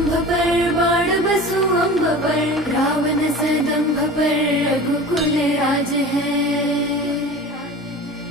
अंब पर बाण बसु अंब पर रावण सदम्भ पर रघुकुल राज है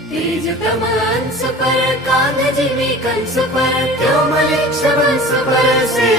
तेज कमान सुपर कांध जीवी कंस पर त्योमलिक सबल सुपर से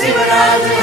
शिवराज है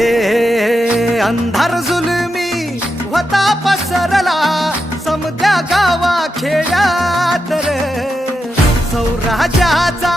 हे अंधार जुलमी होता पसरला. समद्या गावा खेड्यात रे. सौराजाचा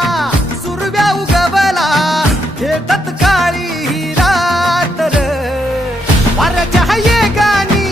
सुरव्या उगवला. हे तत्काळी ही रात वाऱ्याच्या ये गाणी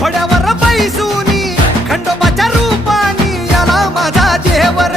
खोड्यावर बैसूनी खंडोबाच्या रूपानी याला माझा देवर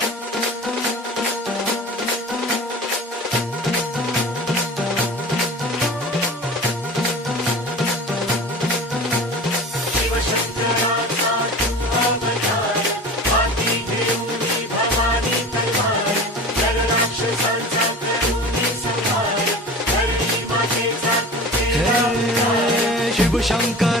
शिवशंकराचा तू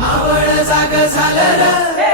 मावळ जाग झालं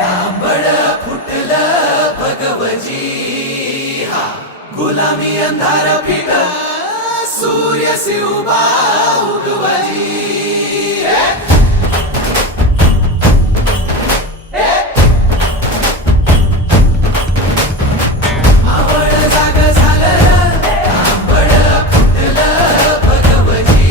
तांबड फुटलं भगवजी. हा गुलामी अंधार फिट सूर्य शिवबा उगवजी.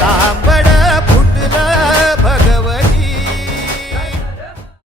तांबड